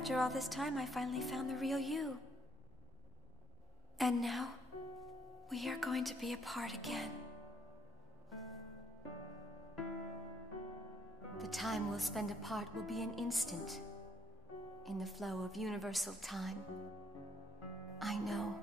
after all this time, I finally found the real you. And now, we are going to be apart again. The time we'll spend apart will be an instant in the flow of universal time. I know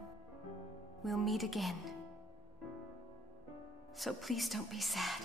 we'll meet again. So please don't be sad,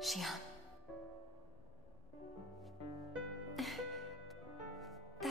Shion.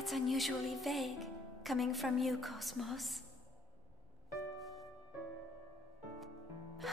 That's unusually vague, coming from you, KOS-MOS.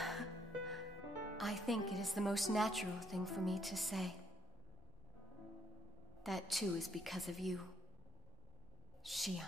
I think it is the most natural thing for me to say. That too is because of you, Shion.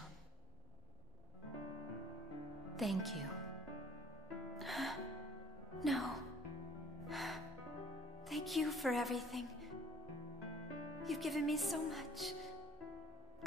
Thank you. No. Thank you for everything. You've given me so much.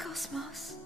KOS-MOS.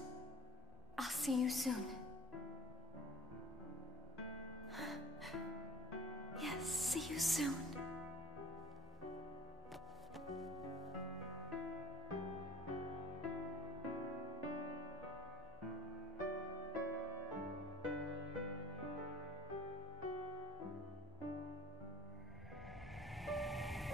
I'll see you soon. Yes, see you soon.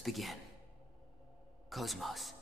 Let's begin. KOS-MOS,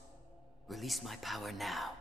release my power now.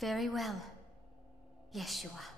Very well, Yeshua.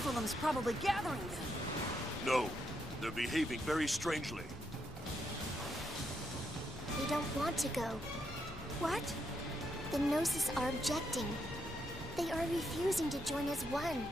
Nephilim's probably gathering them. No, they're behaving very strangely. They don't want to go. What? The Gnosis are objecting. They are refusing to join as one.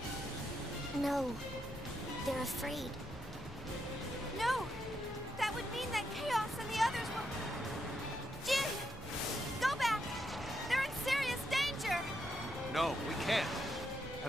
No, they're afraid. No! That would mean that Chaos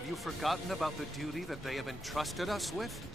you forgotten about the duty that they have entrusted us with?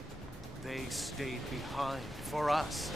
They stayed behind for us.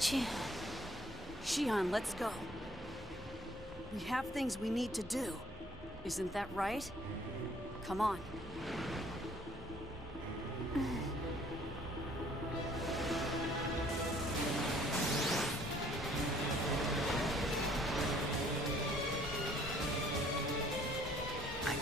Shion. Shion, let's go. We have things we need to do. Isn't that right? Come on.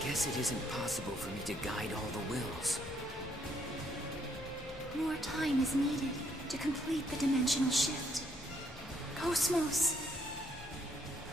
Guess it isn't possible for me to guide all the wills. More time is needed to complete the dimensional shift. KOS-MOS,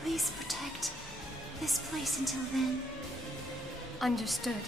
please protect this place until then. Understood.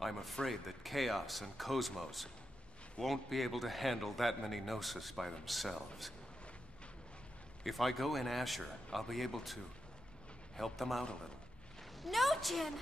I'm afraid that Chaos and KOS-MOS won't be able to handle that many Gnosis by themselves. If I go in Asher, I'll be able to help them out a little. No, Jin!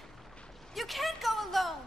You can't go alone!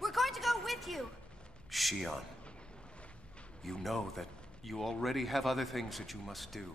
We're going to go with you! Shion, you know that you already have other things that you must do.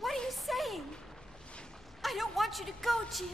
What are you saying? I don't want you to go, Jin.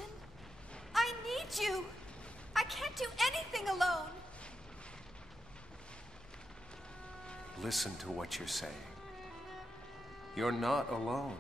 I need you. I can't do anything alone. Listen to what you're saying. You're not alone.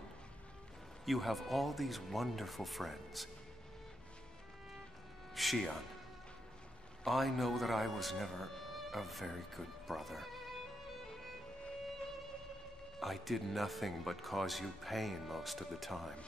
You have all these wonderful friends. Shion, I know that I was never a very good brother. I did nothing but cause you pain most of the time.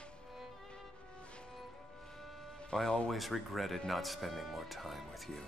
I always regretted not spending more time with you.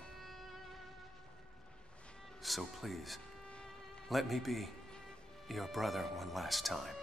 So please, let me be your brother one last time.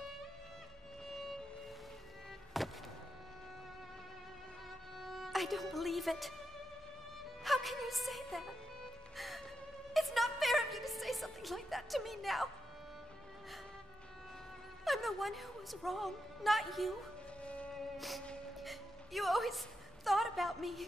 I don't believe it. How can you say that? It's not fair of you to say something like that to me now. I'm the one who was wrong, not you. You always about me.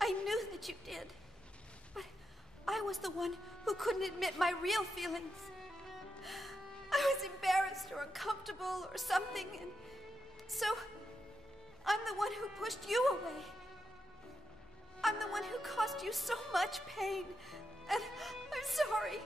I knew that you did. But I was the one who couldn't admit my real feelings. I was embarrassed or uncomfortable or something, and so I'm the one who pushed you away. I'm the one who caused you so much pain, and I'm sorry.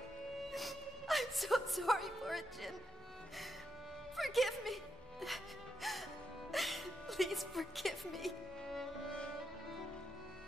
I'm so sorry for it, Jin. Forgive me. Please forgive me.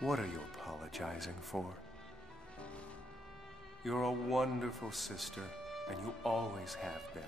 What are you apologizing for? You're a wonderful sister, and you always have been.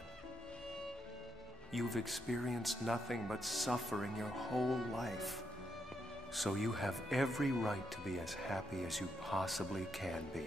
You've experienced nothing but suffering your whole life. So you have every right to be as happy as you possibly can be.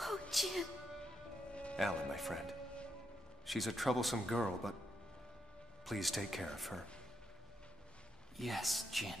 Oh, Jin. Allen, my friend. She's a troublesome girl, but please take care of her. Yes, Jin.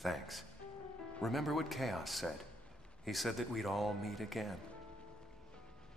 Thanks. Remember what Chaos said. He said that we'd all meet again.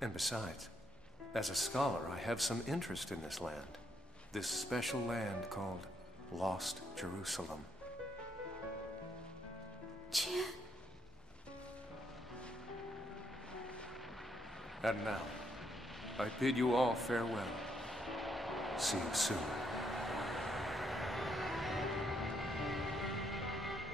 And besides, as a scholar, I have some interest in this land. This special land called Lost Jerusalem. Jin. And now, I bid you all farewell. See you soon.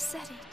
Said it,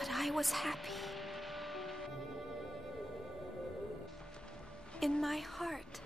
but I was happy. In my heart,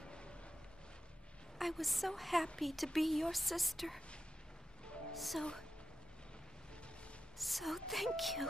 I was so happy to be your sister. So, so thank you.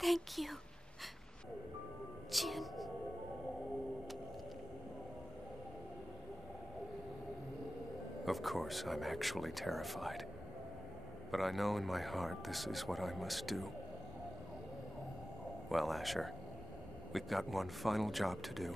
Thank you, Jin. Of course, I'm actually terrified but I know in my heart this is what I must do. Well, Asher, we've got one final job to do.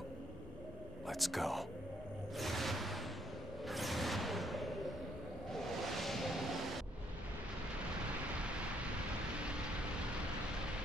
Let's go.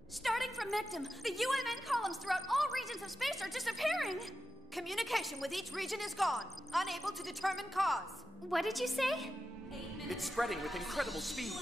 Starting from Mectum, the UMN columns throughout all regions of space are disappearing! Communication with each region is gone, unable to determine cause. What did you say? It's spreading with incredible speed.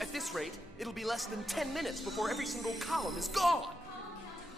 At this rate, it'll be less than 10 minutes before every single column is gone.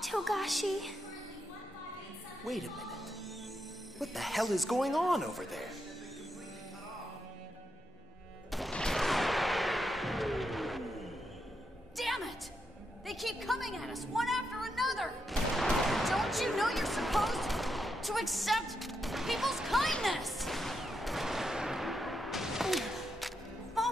Togashi. Wait a minute. What the hell is going on over there? Damn it! They keep coming at us, one after another! Don't you know you're supposed to accept people's kindness?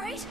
Alright?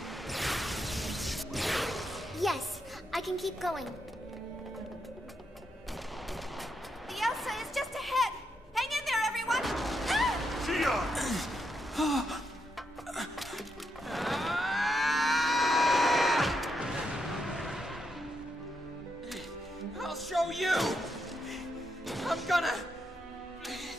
Yes, I can keep going.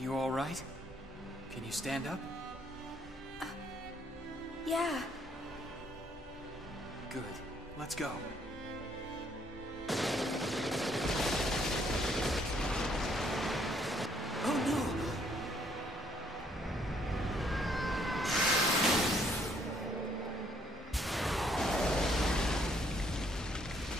You all right? Can you stand up? Yeah. Good. Let's go.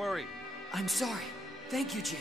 Worry. I'm sorry. Thank you, Jin.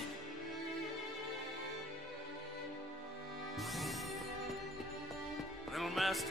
Little Master,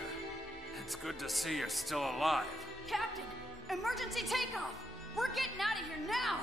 it's good to see you're still alive. Captain, emergency takeoff! We're getting out of here now!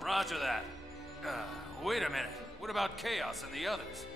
Roger that. Uh, wait a minute. What about Chaos and the others?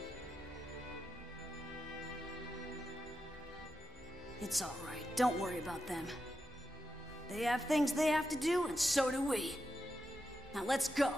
It's alright, don't worry about them. They have things they have to do, and so do we. Now let's go.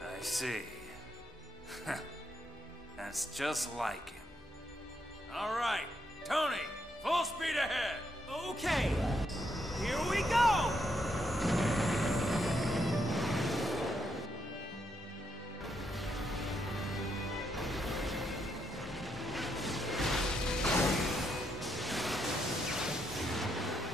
I see. That's just like him. All right, Tony, full speed ahead. Okay, here we go!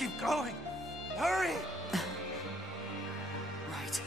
Keep going. Hurry! Right.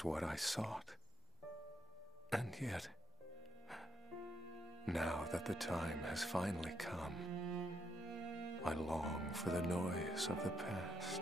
Is what I sought. And yet, now that the time has finally come, I long for the noise of the past.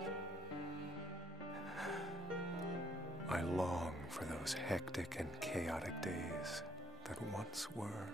I long for those hectic and chaotic days that once were.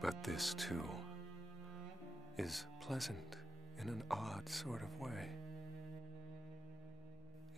But this, too, is pleasant in an odd sort of way.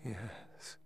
Yes.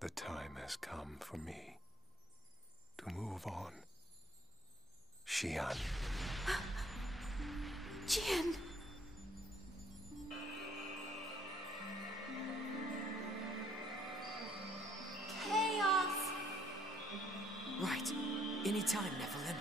the time has come for me to move on. Shion. Jin! Chaos! Right. Any time, Nephilim.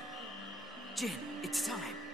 Jin, it's time.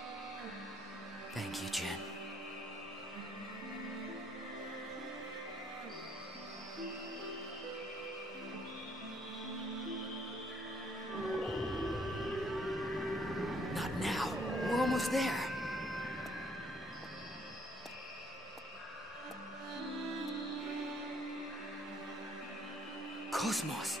KOS-MOS.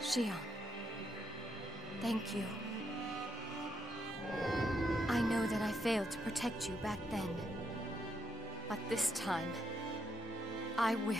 Shion. Thank you. I know that I failed to protect you back then. But this time, I will.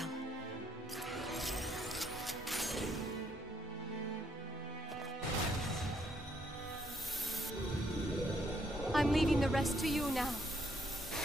I'm leaving the rest to you now.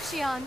Shion.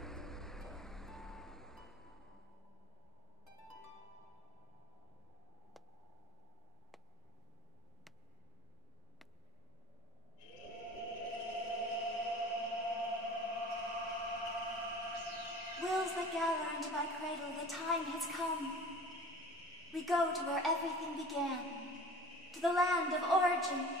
Land of origin.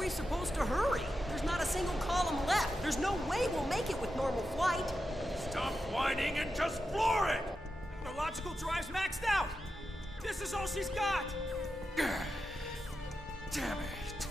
We supposed to hurry? There's not a single column left. There's no way we'll make it with normal flight. Stop whining and just floor it! The logical drive's maxed out! This is all she's got! Damn it!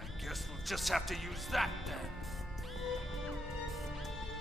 I guess we'll just have to use that then.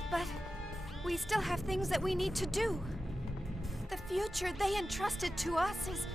But we still have things that we need to do. The future they entrusted to us is.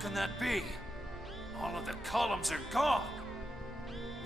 Can that be? All of the columns are gone.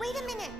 Wait a minute.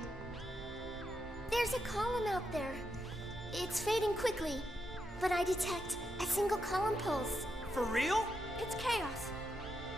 There's a column out there. It's fading quickly, but I detect a single column pulse. For real? It's chaos.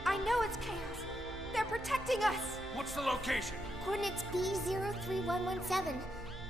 I know it's chaos. They're protecting us. What's the location? Coordinates B03117.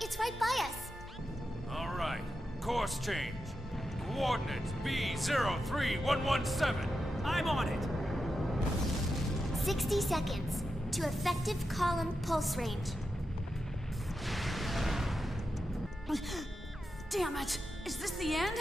It's right by us. All right. Course change. Coordinates B03117. I'm on it. 60 seconds to effective column pulse range. Damn it! Is this the end?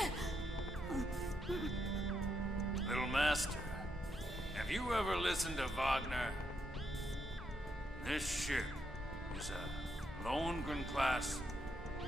Little Master, have you ever listened to Wagner? This ship is a Lohengrin class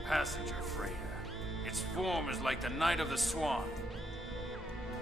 passenger freighter. Its form is like the Knight of the Swan.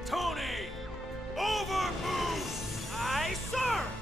Tony! Over boost! Aye, sir!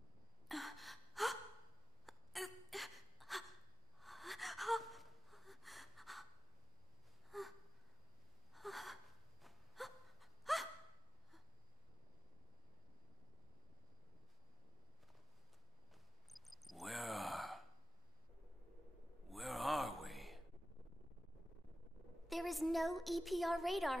EPR radar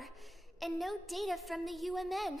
and no data from the UMN.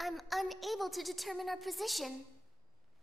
I'm unable to determine our position.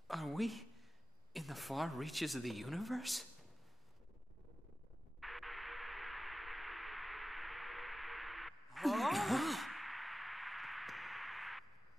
Are we in the far reaches of the universe?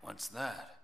What's that?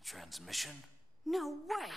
A transmission? No way!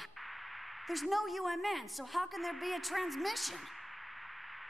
There's no UMN, so how can there be a transmission?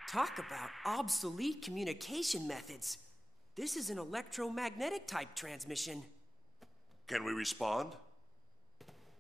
Talk about obsolete communication methods. This is an electromagnetic type transmission. Can we respond?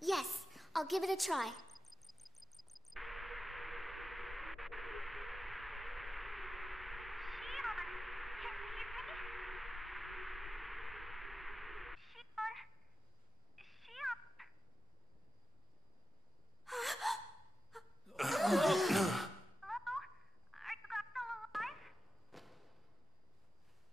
Yes, I'll give it a try.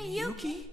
Miyuki?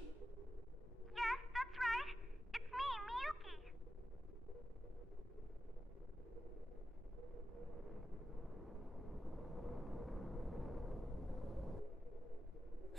Yes, that's right. It's me, Miyuki.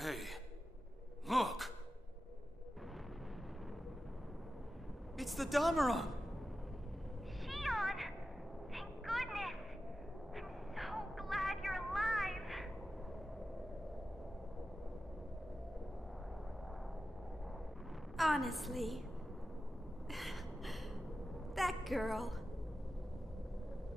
Hey, look! It's the Damaron!